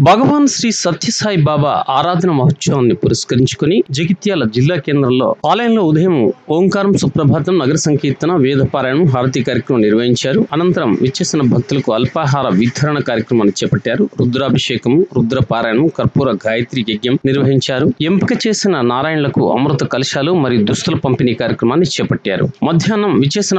భగవాన్ శ్రీ సత్యసాయి బాబా ఆరాధన మహోత్సవాన్ని పురస్కరించుకుని జగిత్యాల జిల్లా కేంద్రంలో ఆలయంలో ఉదయం ఓంకారం సుప్రభాతం నగర సంకీర్తన వేద పారాయణం హారతి కార్యక్రమం నిర్వహించారు. అనంతరం విచ్చేసిన భక్తులకు అల్పాహార వితరణ కార్యక్రమాన్ని చేపట్టారు. రుద్రాభిషేకం రుద్ర పారాయణం కర్పూర గాయత్రి యజ్ఞం నిర్వహించారు. ఎంపిక చేసిన నారాయణలకు అమృత కలశాలు మరియు దుస్తుల పంపిణీ కార్యక్రమాన్ని చేపట్టారు. మధ్యాహ్నం విచ్చేసిన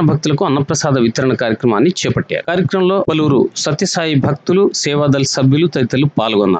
భక్తులకు అన్నప్రసాద వితరణ కార్యక్రమాన్ని చేపట్టారు. కార్యక్రమంలో పలువురు సత్యసాయి భక్తులు సేవాదళ సభ్యులు తదితరులు పాల్గొన్నారు. మంగళం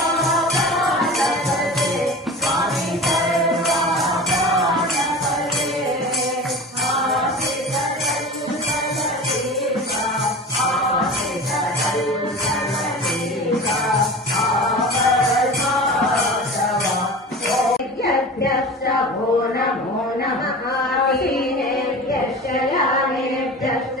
यज्ञस्य भो नमो नमः आसीनेभ्यश्च यानेभ्यश्च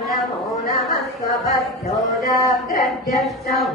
नमो नमः स्वभद्रोजाग्रभ्यश्च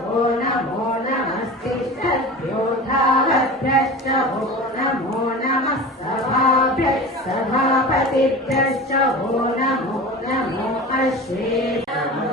भो नमो नमस्तिभ्योऽधाभ्यश्च भो नमो नमः सभाभ्यः सभापतिभ्यश्च भो नमो नमो अश्वे नमो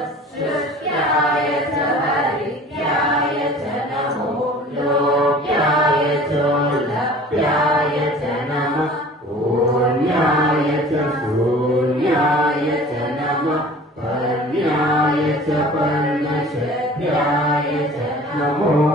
च पर्णशभ्याय च नमो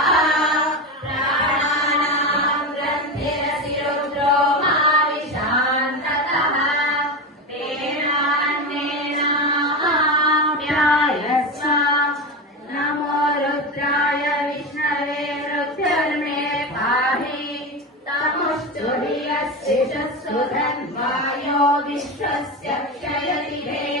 धन्वायो विश्वस्य क्षयति हे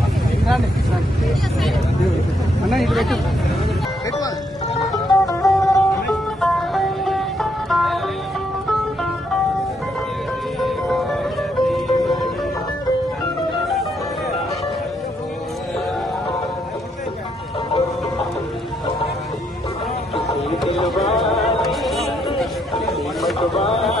Wow.